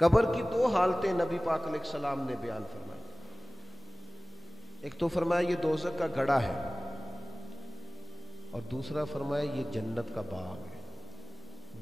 कब्र की दो हालतें नबी पाक सलाम ने बयान फरमाई। एक तो फरमाया, ये दोजक का गड़ा है। और दूसरा फरमाया, ये जन्नत का बाग है।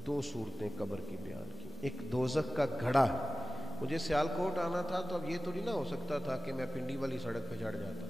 दो सूरतें कब्र की बयान की। एक दोजक का घड़ा मुझे सियालकोट आना था तो अब ये थोड़ी ना हो सकता था कि मैं पिंडी वाली सड़क पर चढ़ जाता।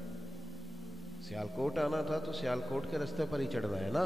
सियालकोट आना था तो सियालकोट के रास्ते पर ही चढ़ना है ना।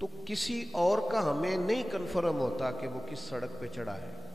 तो किसी और का हमें नहीं कन्फर्म होता कि वो किस सड़क पे चढ़ा है।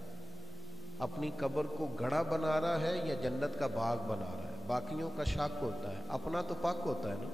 अपनी कब्र को गड़ा बना रहा है या जन्नत का बाग बना रहा है? बाकियों का शक होता है। अपना तो पक होता है ना?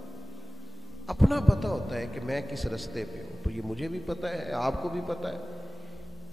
अपना पता होता है कि मैं किस रास्ते पे हूँ। तो ये मुझे भी पता है, आपको भी पता है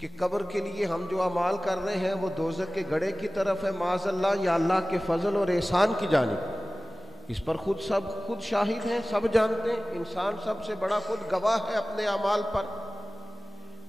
कि कब्र के लिए हम जो अमाल कर रहे हैं, वो दोजक के गड़े की तरफ़ है माजल्ला या अल्लाह के फजल और एहसान की जानब। इस पर खुद सब, खुद शाहिद हैं, सब जानते हैं। इंसान सबसे बड़ा खुद गवाह है अपने अमाल पर।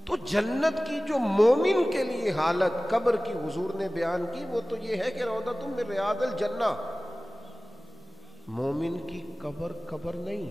तो जन्नत की जो मोमिन के लिए हालत, कब्र की हुजूर ने बयान की, वो तो ये है कि रौदा तुम रियादल जन्ना। मोमिन की कब्र कब्र नहीं,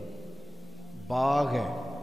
बाग है।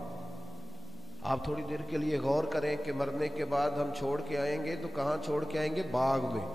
आप थोड़ी देर के लिए गौर करें कि मरने के बाद हम छोड़ के आएँगे तो कहाँ छोड़ के आएँगे? बाग में।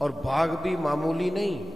और बाग भी मामूली नहीं,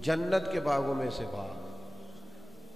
जन्नत के बागों में से बाग।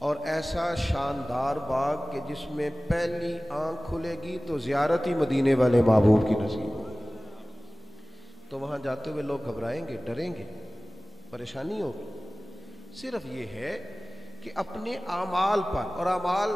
और ऐसा शानदार बाग कि जिसमें पहली आँख खुलेगी तो जियारत ही मदीने वाले महबूब की नसीब तो वहाँ जाते हुए लोग घबराएँगे, डरेंगे, परेशानी होगी। सिर्फ़ ये है कि अपने आमाल पर, और आमाल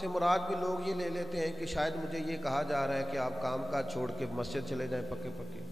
से मुराद भी लोग ये ले लेते हैं कि शायद मुझे ये कहा जा रहा है कि आप काम काज छोड़ के मस्जिद चले जाएँ पक्के पक्के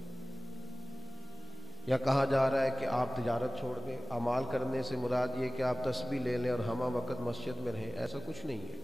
या कहा जा रहा है कि आप तजारत छोड़ दें, अमाल करने से मुराद ये कि आप तस्वीर ले लें और हम वक्त मस्जिद में रहें, ऐसा कुछ नहीं है।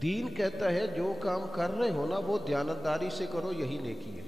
दीन कहता है, जो काम कर रहे हो ना, वो दयानतदारी से करो, यही नेकी है।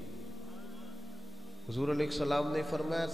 हजूर सलाम ने फरमाया,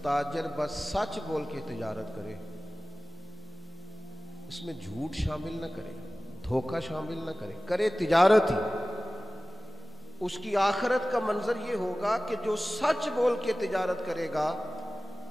ताजर बस सच बोल के तजारत करे। उसमें झूठ शामिल ना करे, धोखा शामिल ना करे करे तजारत ही। उसकी आखरत का मंजर ये होगा कि जो सच बोल के तजारत करेगा,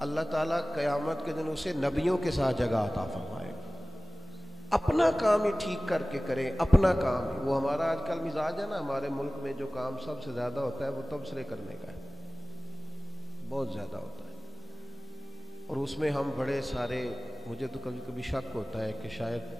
अल्लाह ताला कयामत के दिन उसे नबियों के साथ जगह आता फरमाएगा। अपना काम ही ठीक करके करें, अपना काम। ही वो हमारा आजकल मिजाज है ना, हमारे मुल्क में जो काम सबसे ज़्यादा होता है, वो तबसरे करने का है। बहुत ज़्यादा होता है। और उसमें हम बड़े सारे, मुझे तो कभी कभी शक होता है कि शायद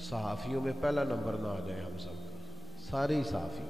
सहाफ़ियों में पहला नंबर ना आ जाए हम सब। का सारे ही सहाफ़ी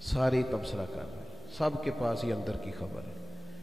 सारे तबसरा कर रहे हैं। सब के पास ही अंदर की खबर है।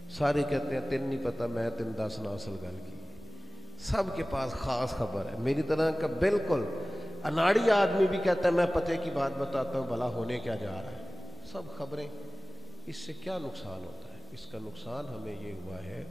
सारे कहते हैं, तेन नहीं पता, मैं तेन दस ना असल गल की सब के पास ख़ास खबर है। मेरी तरह का बिल्कुल अनाड़ी आदमी भी कहता है, मैं पते की बात बताता हूँ, भला होने क्या जा रहा है? सब खबरें। इससे क्या नुकसान होता है? इसका नुकसान हमें ये हुआ है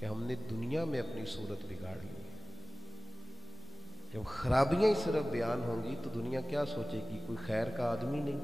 कि हमने दुनिया में अपनी सूरत बिगाड़ ली। जब खराबियाँ ही सिर्फ़ बयान होंगी तो दुनिया क्या सोचेगी? कोई खैर का आदमी नहीं।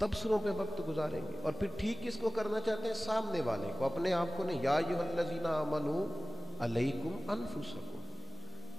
तबसरों पे वक्त गुजारेंगे और फिर ठीक किसको करना चाहते हैं? सामने वाले को, अपने आप को नहीं। या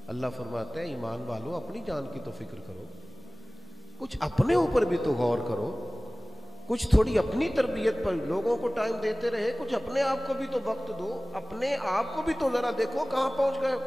अल्लाह फरमाते हैं, ईमान वालों, अपनी जान की तो फ़िक्र करो। कुछ अपने ऊपर भी तो गौर करो। कुछ थोड़ी अपनी तरबियत पर लोगों को टाइम देते रहे। कुछ अपने आप को भी तो वक्त दो। अपने आप को भी तो जरा देखो कहाँ पहुँच गए।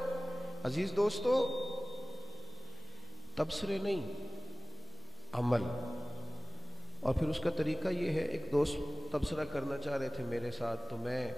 अज़ीज़ दोस्तों तबसरे नहीं, अमल। और फिर उसका तरीका ये है, एक दोस्त तबसरा करना चाह रहे थे मेरे साथ तो मैं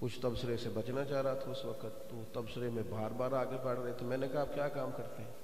कुछ तबसरे से बचना चाह रहा था उस वक्त तो तबसरे में बार बार आगे बढ़ रहे थे। मैंने कहा, आप क्या काम करते हैं?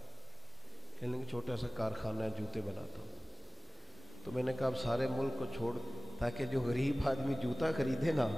कहने छोटा सा कारखाना जूते बनाता हूँ। तो मैंने कहा, आप सारे मुल्क को छोड़, ताकि जो गरीब आदमी जूता खरीदे ना,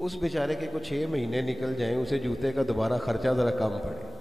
उस बेचारे के कुछ छः महीने निकल जाए, उसे जूते का दोबारा खर्चा ज़रा कम पड़े।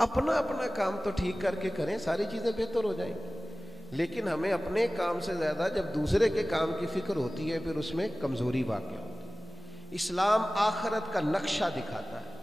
अपना अपना काम तो ठीक करके करें, सारी चीज़ें बेहतर हो जाएँगी। लेकिन हमें अपने काम से ज़्यादा जब दूसरे के काम की फ़िक्र होती है, फिर उसमें कमज़ोरी वाक़ होती है। इस्लाम आखरत का नक्शा दिखाता है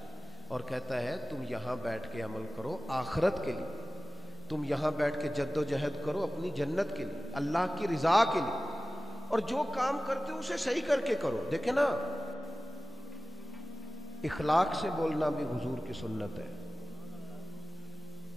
और कहता है, तुम यहाँ बैठ के अमल करो आखरत के लिए। तुम यहाँ बैठ के जद्दोजहद करो अपनी जन्नत के लिए, अल्लाह की रजा के लिए। और जो काम करते हो, उसे सही करके करो। देखे ना, इखलाक से बोलना भी हुजूर की सुन्नत है।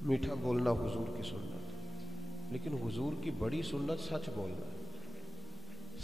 मीठा बोलना हुजूर की सुन्नत। लेकिन हुजूर की बड़ी सुन्नत सच बोलना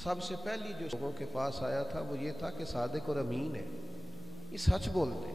सबसे पहली जो लोगों के पास आया था, वो ये था कि सादिक और अमीन है। ये सच बोलते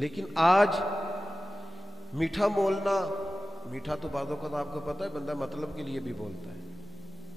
लेकिन आज मीठा बोलना, मीठा तो बातों का तो आपको पता है, बंदा मतलब के लिए भी बोलता है।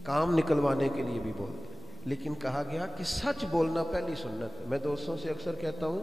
काम निकलवाने के लिए भी बोलता है। लेकिन कहा गया कि सच बोलना पहली सुन्नत है। मैं दोस्तों से अक्सर कहता हूँ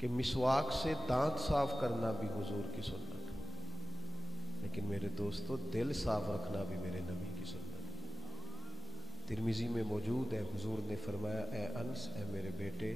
कि मिसवाक से दांत साफ़ करना भी हुजूर की सुन्नत है। लेकिन मेरे दोस्तों, दिल साफ़ रखना भी मेरे नबी की सुन्नत है। तिरमिजी में मौजूद है, हुजूर ने फरमाया, ए अंस ए मेरे बेटे,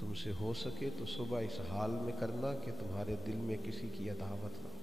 तुमसे हो सके तो सुबह इस हाल में करना कि तुम्हारे दिल में किसी की अदावत ना हो।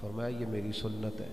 फरमाया, ये मेरी सुन्नत है,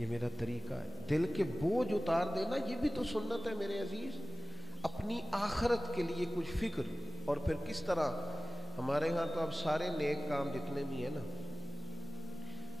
ये मेरा तरीका है। दिल के बोझ उतार देना, ये भी तो सुन्नत है मेरे अज़ीज़। अपनी आखरत के लिए कुछ फ़िक्र और फिर किस तरह? हमारे यहाँ तो अब सारे नेक काम जितने भी हैं ना,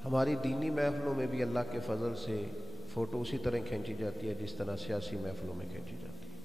हमारी दीनी महफलों में भी अल्लाह के फजल से फ़ोटो उसी तरह खींची जाती है जिस तरह सियासी महफलों में खींची जाती है।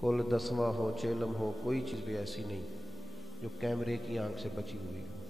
कुल दसवां हो, चेलम हो, कोई चीज़ भी ऐसी नहीं जो कैमरे की आँख से बची हुई हो।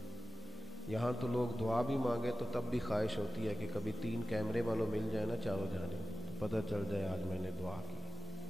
यहाँ तो लोग दुआ भी मांगे तो तब भी ख्वाहिश होती है कि कभी तीन कैमरे वालों मिल जाए ना चारों जाने तो पता चल जाए आज मैंने दुआ की।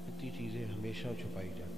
इतनी चीज़ें हमेशा छुपाई जाती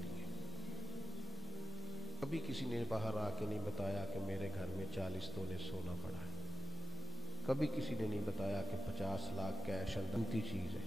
कभी किसी ने बाहर आके नहीं बताया कि मेरे घर में चालीस तोले सोना पड़ा है। कभी किसी ने नहीं बताया कि पचास लाख कैश अंदंती चीज़ है।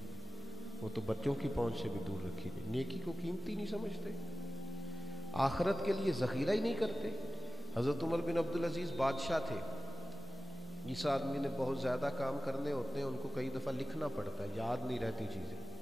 वो तो बच्चों की पहुँच से भी दूर रखी गई नेकी को कीमती नहीं समझते। आखरत के लिए जखीरा ही नहीं करते। हज़रत उमर बिन अब्दुल अज़ीज़ बादशाह थे। जिस आदमी ने बहुत ज़्यादा काम करने होते हैं, उनको कई दफ़ा लिखना पड़ता है, याद नहीं रहती चीज़ें।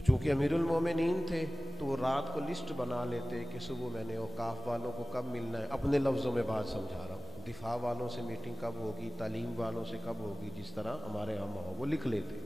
तो चूँकि अमीरुल मोमिनीन थे तो वो रात को लिस्ट बना लेते कि सुबह मैंने औकाफ वालों को कब मिलना है। अपने लफ्ज़ों में बात समझा रहा हूँ। दिफा वालों से मीटिंग कब होगी, तालीम वालों से कब होगी, जिस तरह हमारे यहाँ हो वो लिख लेते।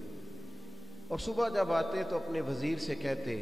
और सुबह जब आते तो अपने वज़ीर से कहते,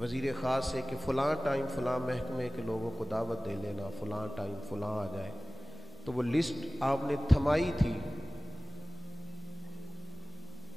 वज़ीर ख़ास से कि फ़लाँ टाइम फ़लाँ महकमे के लोगों को दावत दे लेना फ़लाँ टाइम फ़लाँ आ जाए। तो वो लिस्ट आपने थमाई थी।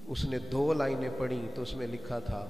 उसने दो लाइनें पढ़ी तो उसमें लिखा था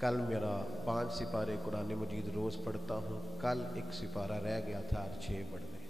कल मेरा पाँच सिपारे कुरान मजीद रोज़ पढ़ता हूँ। कल एक सिपारा रह गया था और छः पढ़ गए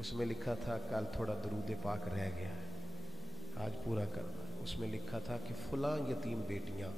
उसमें लिखा था, कल थोड़ा दरूद पाक रह गया है। आज पूरा करना। उसमें लिखा था कि फुला यतीम बेटियाँ,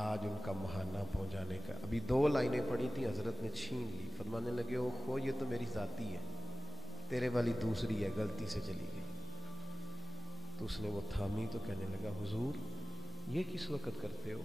आज उनका महाना पहुँचाने का। अभी दो लाइनें पढ़ी थी, हज़रत ने छीन ली। फरमाने लगे ओ खो ये तो मेरी जाती है। तेरे वाली दूसरी है, गलती से चली गई। तो उसने वो थामी तो कहने लगा, हुजूर ये किस वक्त करते हो?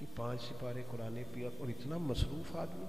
कि पाँच सिपारे कुराने पिया और इतना मसरूफ आदमी?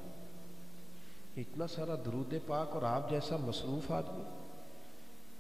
इतना सारा दरूद पाक और आप जैसा मसरूफ आदमी?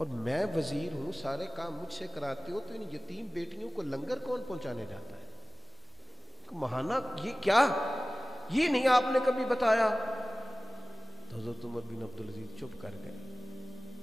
और मैं वज़ीर हूँ, सारे काम मुझसे कराते हो तो इन यतीम बेटियों को लंगर कौन पहुँचाने जाता है? महाना, ये क्या? ये नहीं आपने कभी बताया? तो हज़रत उमर बिन अब्दुल अज़ीज़ चुप कर गए।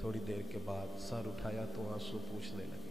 थोड़ी देर के बाद सर उठाया तो आँसू पूछने लगे।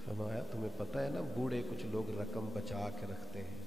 फरमाया, तुम्हें पता है ना, बूढ़े कुछ लोग रकम बचा के रखते हैं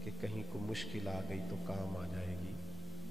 कि कहीं को मुश्किल आ गई तो काम आ जाएगी,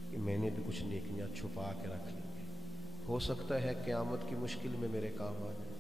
कि मैंने भी कुछ नेकियाँ छुपा के रख ली हो। सकता है क़यामत की मुश्किल में मेरे काम आ जाए।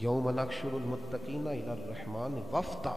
यौम नक्शुरमतकीना रहमान वफ्ता।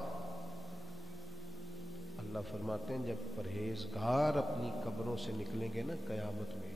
अल्लाह फरमाते हैं, जब परहेजगार अपनी कब्रों से निकलेंगे ना क़यामत में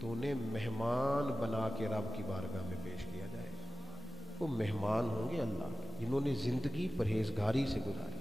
तो उन्हें मेहमान बना के रब की बारगाह में पेश किया जाएगा। वो मेहमान होंगे अल्लाह के। जिन्होंने ज़िंदगी परहेजगारी से गुजारी।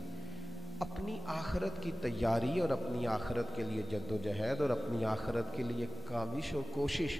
अपनी आखरत की तैयारी और अपनी आखरत के लिए जद्दोजहद और अपनी आखरत के लिए काविश और कोशिश।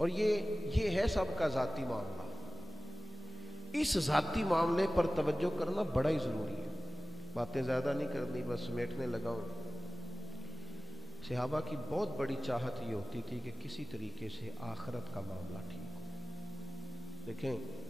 और ये ये है सबका ज़ाती मामला। इस ज़ाती मामले पर तवज्जो करना बड़ा ही ज़रूरी है। बातें ज़्यादा नहीं करनी, बस समेटने लगाऊँ सिहाबा की बहुत बड़ी चाहत ये होती थी कि किसी तरीके से आखरत का मामला ठीक हो। देखें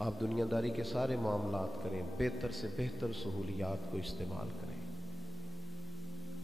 आप दुनियादारी के सारे मामला करें, बेहतर से बेहतर सहूलियात को इस्तेमाल करें।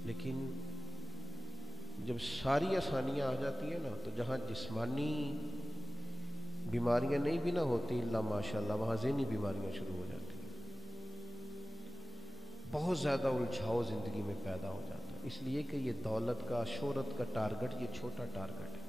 लेकिन जब सारी आसानियाँ आ जाती हैं ना तो जहाँ जिस्मानी बीमारियाँ नहीं भी ना होती माशाल्लाह, वहाँ जहनी बीमारियाँ शुरू हो जाती हैं। बहुत ज़्यादा उलझाव ज़िंदगी में पैदा हो जाता है। इसलिए कि ये दौलत का, शहरत का टारगेट, ये छोटा टारगेट है।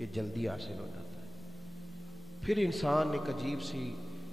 ये जल्दी हासिल हो जाता है। फिर इंसान एक अजीब सी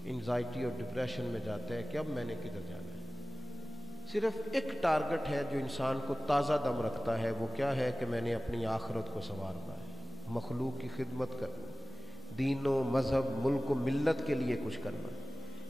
एनजाइटी और डिप्रेशन में जाता है कि अब मैंने किधर जाना है। सिर्फ़ एक टारगेट है जो इंसान को ताज़ा दम रखता है, वो क्या है कि मैंने अपनी आखरत को संवारना है। मखलूक की खिदमत करनी, दीनों, मज़हब, मुल्क मिलत के लिए कुछ करना।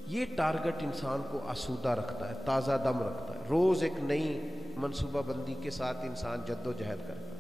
ये टारगेट इंसान को आसूदा रखता है, ताज़ा दम रखता है। रोज़ एक नई मनसूबाबंदी के साथ इंसान जद्दोजहद करता है।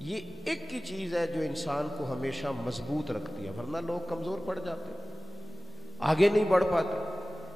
ये एक की चीज़ है जो इंसान को हमेशा मज़बूत रखती है, वरना लोग कमज़ोर पड़ जाते आगे नहीं बढ़ पाते।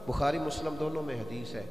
बुखारी, मुस्लिम दोनों में हदीस है।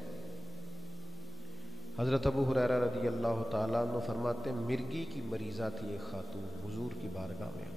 हज़रत अबू हुरैरा रदी अल्लाह तु फरमाते मिर्गी की मरीज़ा थी एक खातून, हुजूर की बारगाह में।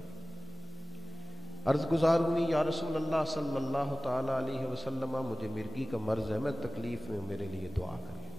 अर्ज़ गुजार हुई या रसूल अल्लाह सल्लल्लाहु अलैहि वसल्लम, मुझे मिर्गी का मर्ज़ है, मैं तकलीफ़ में मेरे लिए दुआ करें।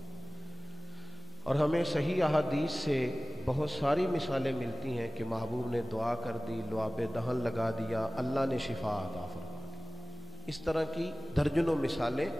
और हमें सही अहादीस से बहुत सारी मिसालें मिलती हैं कि महबूब ने दुआ कर दी, लुआब दहन लगा दिया, अल्लाह ने शिफा अदा फरमा दी। इस तरह की दर्जनों मिसालें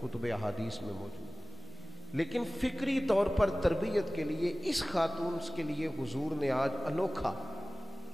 कुतुब अहादीस में मौजूद लेकिन फ़िक्री तौर पर तरबियत के लिए, इस खातून के लिए हुजूर ने आज अनोखा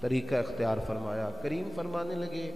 तरीका अख्तियार फरमाया। करीम फरमाने लगे,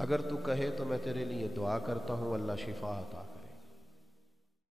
अगर तू कहे तो मैं तेरे लिए दुआ करता हूँ, अल्लाह शिफा अता